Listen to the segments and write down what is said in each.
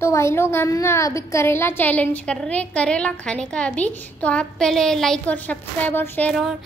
तो भाई लोग, हम ना अभी करेला चैलेंज कर रहे हैं। करेला खाने का अभी। तो आप पहले लाइक और सब्सक्राइब और शेयर और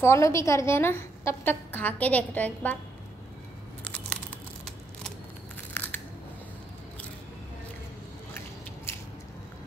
फॉलो भी कर देना। तब तक खा के देख दो एक बार।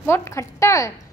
बहुत खट्टा है।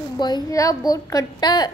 साहब बहुत खट्टा है।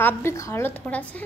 आप भी खा लो थोड़ा सा।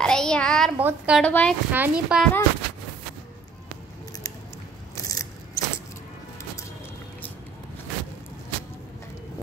अरे यार, बहुत कड़वा है, खा नहीं पा रहा।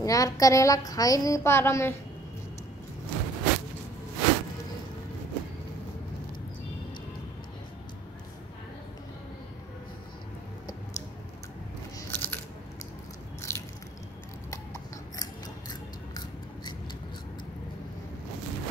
यार, करेला खा ही नहीं पा रहा मैं।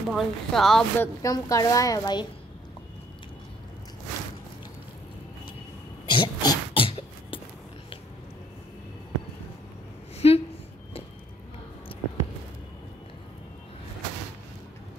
भाई साहब, एकदम कड़वा है भाई।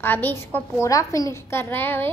अभी इसको पूरा फिनिश कर रहे हैं अभी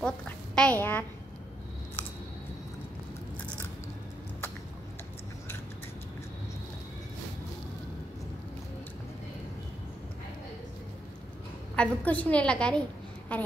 बहुत खट्टा है यार। अभी कुछ नहीं लगा रही। अरे।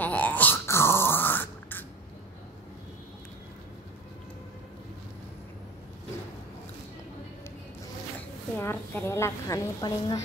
यार करेला खाने पड़ेगा।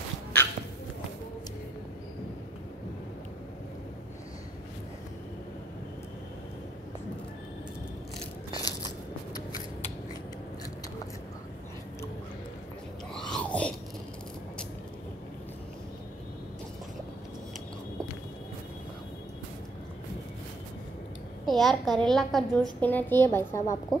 यार करेला का जूस पीना चाहिए भाई साहब आपको।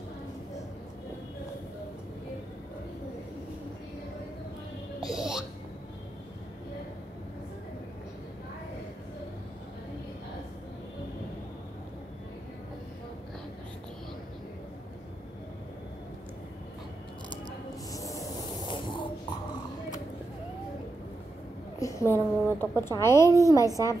मेरे मुँह में तो कुछ ही नहीं भाई साहब।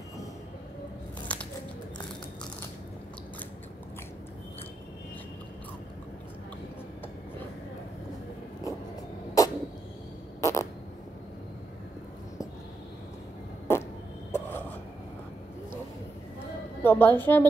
तो भाई साहब